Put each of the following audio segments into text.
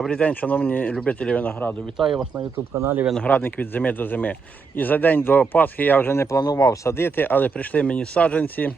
Добрий день, шановні любителі винограду. Вітаю вас на YouTube каналі Виноградник від зими до зими. І за день до Пасхи я вже не планував садити, але прийшли мені саджанці.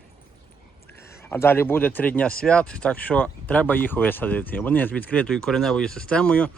А далі буде три дня свят, так що треба їх висадити. Вони з відкритою кореневою системою.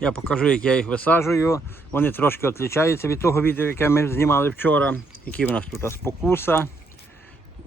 Я покажу, як я їх висаджую. Вони трошки відрізняються від того відео, яке ми знімали вчора. Які в нас тут спокуса,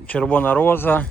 червона роза,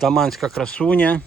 даманська красуня.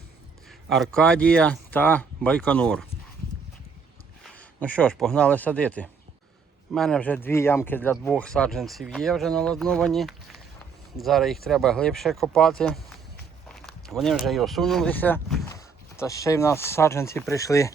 Аркадія та Байконур. Ну що ж, погнали садити. У мене вже дві ямки для двох саджанців є вже наладновані. Зараз їх треба глибше копати. Вони вже й осунулися. Та ще й в нас саджанці прийшли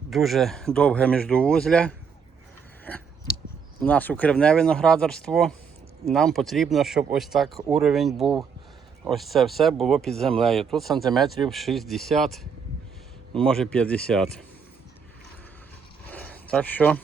дуже довге міждовузля. У нас укривне виноградарство. Нам потрібно, щоб ось так уровень був Ось це все було під землею. Тут сантиметрів 60, ну, може 50. Так що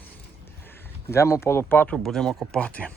йдемо по лопату, будемо копати.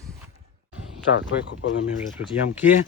Так, викопали ми вже тут ямки.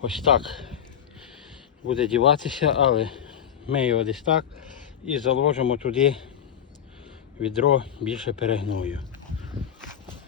Ось так буде діватися, але ми його десь так і заложимо туди відро більше перегною.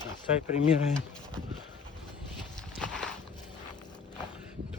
А цей приміряємо.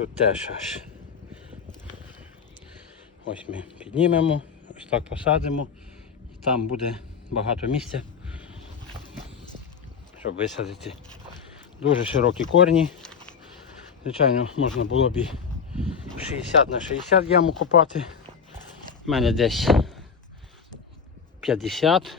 Тут теж аж. Ось ми піднімемо, ось так посадимо. І там буде багато місця, щоб висадити. Дуже широкі корні. Звичайно, можна було б і 60 на 60 яму копати. У мене десь 50.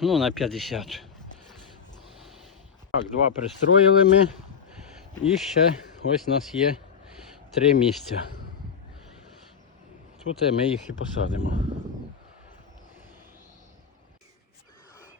Ну на 50. Так, два пристроїли ми. І ще ось у нас є три місця. Тут ми їх і посадимо.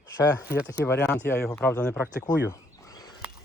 Ще є такий варіант, я його правда не практикую.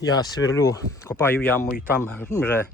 Я сверлю, копаю яму і там ну, вже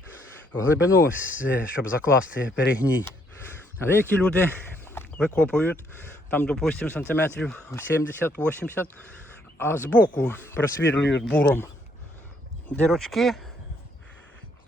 в глибину, щоб закласти перегній. А деякі люди викопують там, допустимо, сантиметрів 70-80, а збоку просвірлюють буром дирочки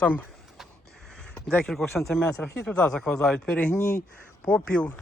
там декількох сантиметрах і туди закладають перегній, попіл.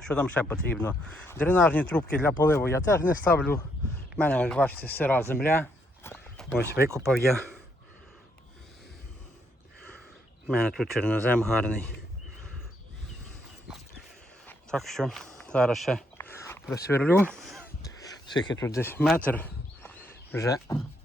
Що там ще потрібно? Дренажні трубки для поливу я теж не ставлю. У мене, ось бачите, сира земля. Ось викопав я. У мене тут чорнозем гарний. Так що зараз ще просверлю. Скільки тут десь метр вже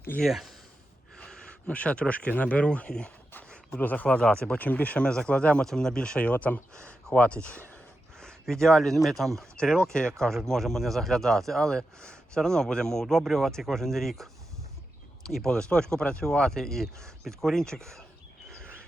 є. Ну, ще трошки наберу і буду закладати, бо чим більше ми закладемо, тим на більше його там хватить. В ідеалі ми там 3 роки, як кажуть, можемо не заглядати, але все одно будемо удобрювати кожен рік. І по листочку працювати, і під корінчик,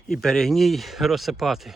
і перегній розсипати.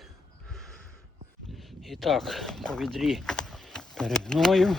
І так, по відрі перегною.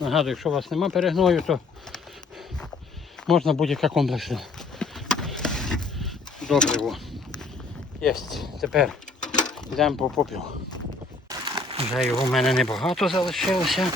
Нагадую, якщо у вас нема перегною, то можна будь-яке комплексне добриво. Єсть. Тепер йдемо по попіл. Вже його в мене небагато залишилося.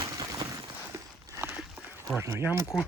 Кожну ямку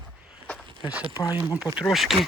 висипаємо потрошки.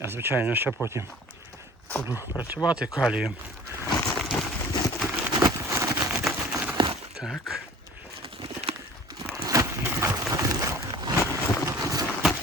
Я, звичайно, ще потім буду працювати калієм. Так.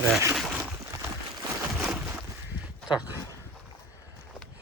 Решт. Так.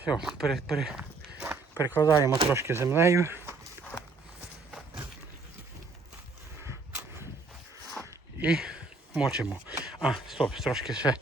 Все, пере, пере, перекладаємо трошки землею. І мочимо. А, стоп, трошки ще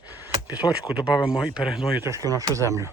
пісочку додамо і перегною трошки в нашу землю.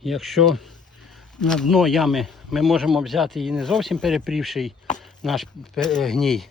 Якщо на дно ями ми можемо взяти і не зовсім перепрівший наш гній,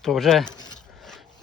то вже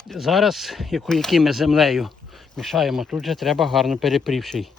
зараз, яку, який ми землею мішаємо, тут вже треба гарно перепрівший,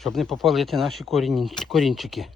щоб не попалити наші корінчики.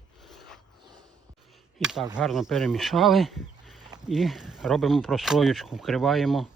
І так, гарно перемішали і робимо прослоєчку, вкриваємо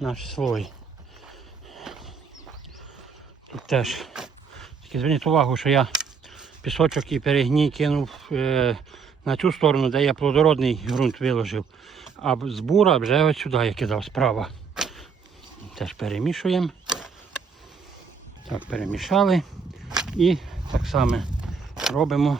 наш слой. Тут теж. Тільки зверніть увагу, що я пісочок і перегній кинув е, на цю сторону, де я плодородний ґрунт виложив. А з бура вже ось сюди я кидав справа. Теж перемішуємо. Так, перемішали. І так само робимо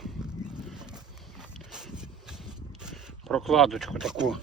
прокладочку таку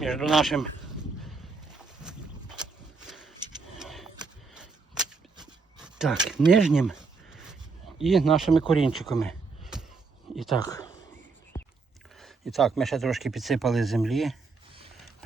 між нашим так, нижнім і нашими корінчиками. І так. І так, ми ще трошки підсипали землі.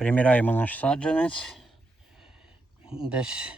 Приміряємо наш саджанець. Десь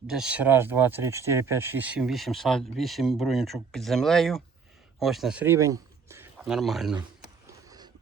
Десь раз, два, три, чотири, п'ять, шість, сім, вісім, вісім брунючок під землею. Ось наш рівень. Нормально.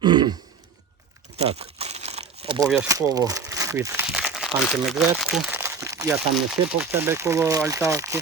так, обов'язково від антимедведку. Я там не сипав тебе коло альтавки.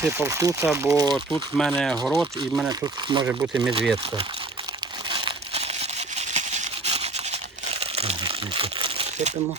Сипав тут, бо тут в мене город і в мене тут може бути медведка. Зараз ми тут сипемо.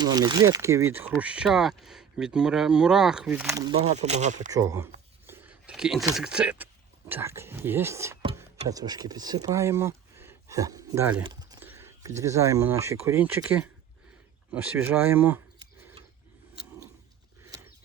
Ну, медведки від хруща, від мурах, від багато-багато чого. Такий інсектицид. Так, є. Ще трошки підсипаємо. Все, далі. Підрізаємо наші корінчики, освіжаємо.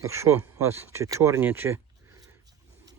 Якщо у вас чи чорні, чи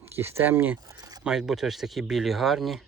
якісь темні, мають бути ось такі білі гарні.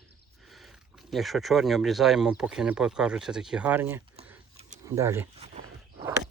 Якщо чорні, обрізаємо, поки не покажуться такі гарні. Далі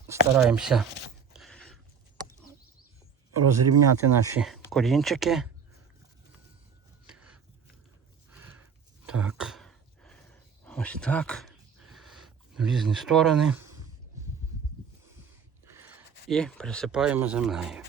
стараємося розрівняти наші корінчики. Так. Ось так. В різні сторони. І присипаємо землею.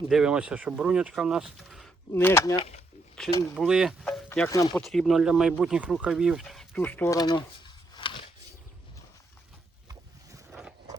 Дивимося, щоб брунячка в нас нижня чи були, як нам потрібно для майбутніх рукавів в ту сторону.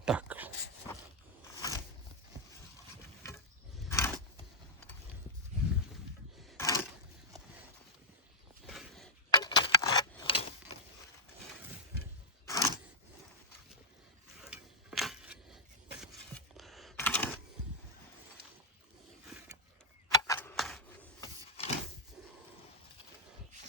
Так.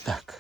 Так.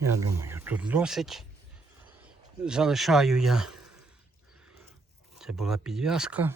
Я думаю, тут досить. Залишаю я. Це була підв'язка.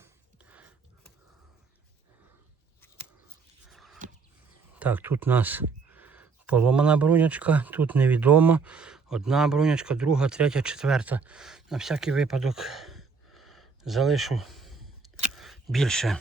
Так, тут у нас поломана брунячка, тут невідомо. Одна брунячка, друга, третя, четверта. На всякий випадок залишу більше.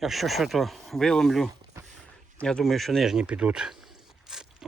Якщо що, то виломлю. Я думаю, що нижні підуть.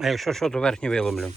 А якщо що, то верхні виломлю.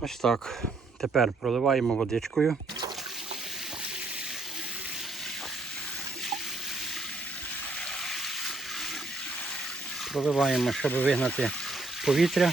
Ось так. Тепер проливаємо водичкою. Проливаємо, щоб вигнати повітря.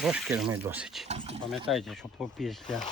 Трошки ми досить. Пам'ятайте, що після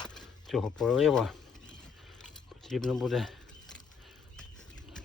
цього полива потрібно буде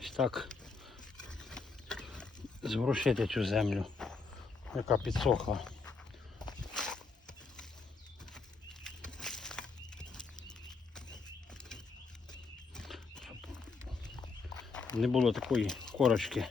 ось так зворушити цю землю, яка підсохла. Не було такої корочки.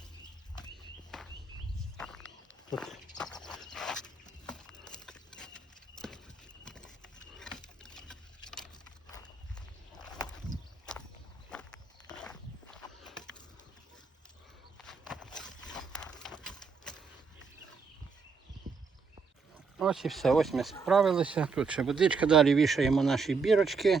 Ось і все, ось ми справилися. Тут ще водичка, далі вішаємо наші бірочки.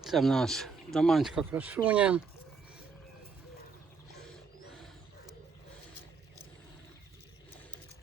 Це в нас даманська красуня.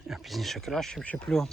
Я пізніше краще вчеплю.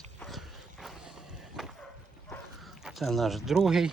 Це наш другий.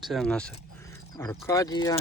Це у нас Аркадія.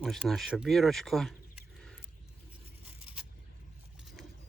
Ось наша бірочка.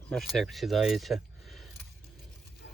Бачите, як сідається.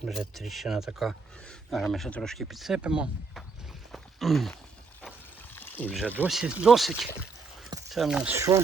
Вже тріщина така. Зараз ми ще трошки підсипемо. І вже досить, досить. Це в нас що?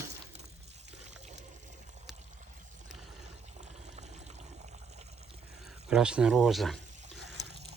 Красна роза.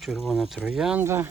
Червона троянда.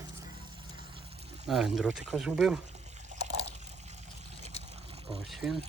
А, дротика згубив. Ось він.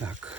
Так.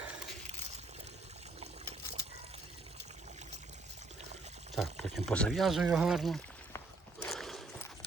Так, потім позав'язую гарно.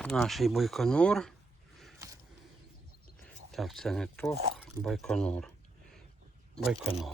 Наш байконур. Так, це не то, байконур. Байконур.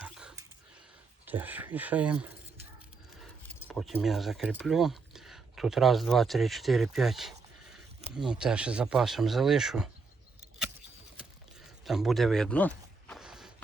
Так. Теж вішаємо. Потім я закріплю. Тут раз, два, три, чотири, п'ять. Ну, теж запасом залишу. Там буде видно.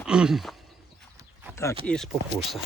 Так, і спокуса.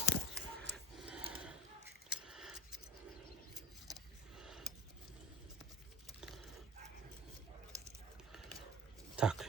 Так.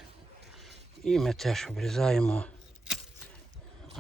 І ми теж обрізаємо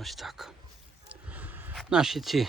ось так. Наші ці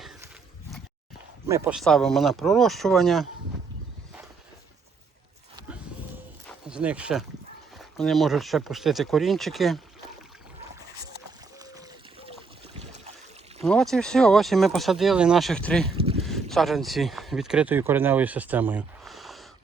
ми поставимо на пророщування. З них ще вони можуть ще пустити корінчики. Ну от і все, ось і ми посадили наших три саджанці відкритою кореневою системою.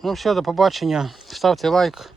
Ну все, до побачення. Ставте лайк.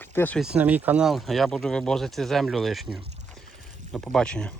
Підписуйтесь на мій канал, а я буду вивозити землю лишню. До побачення.